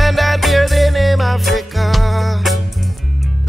land that bear the name Africa.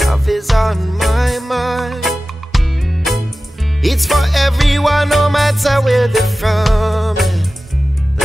Love is on my mind. It's for everyone, no matter where they're from.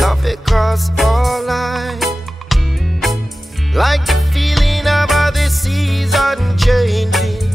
Love across all lines. Like the feeling of how the season changing.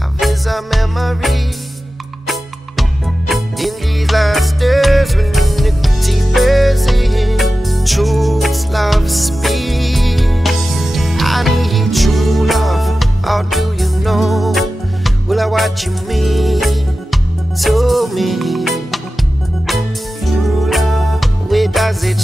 Love is a memory.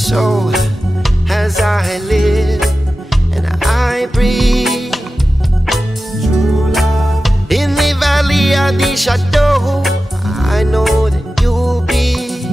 So as I live and I breathe, true love. In the valley of the shadow, I know that you'll be.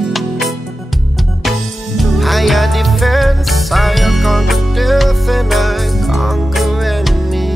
I am defense, I am conquered earth, and I conquer enemy.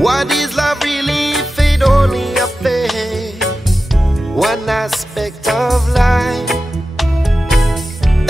What is love really? If it only a phase, one aspect of life.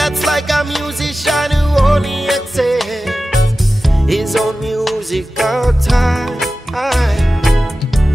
That's like a musician who only excels his own musical time.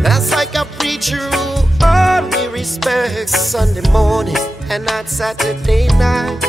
That's like a preacher who only respects Sunday morning and not Saturday night.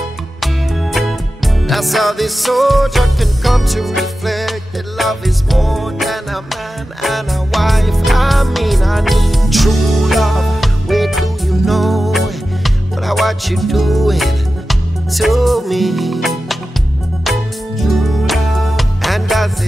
That's how this soldier can come to reflect that love is more than a man and a wife. I mean, I need true love. Where do you know what I what you do?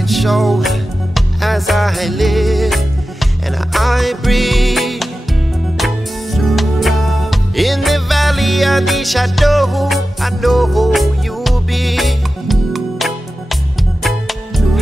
light show as I live and I breathe. In the valley of the shadow, I know who you'll be.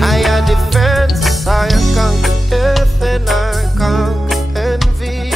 Higher defense, I conquer death and I conquer envy.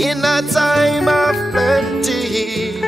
In a time of plenty,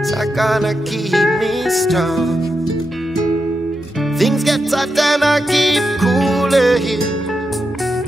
it's gonna keep me strong lifetime I keep cooler eh. here.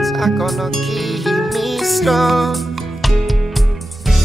It's not gonna keep me strong.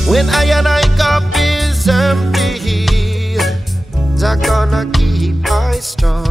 When I and I cup is empty, it's not gonna keep I strong.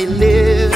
I live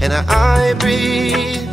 and I breathe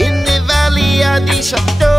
in the valley of the shadow.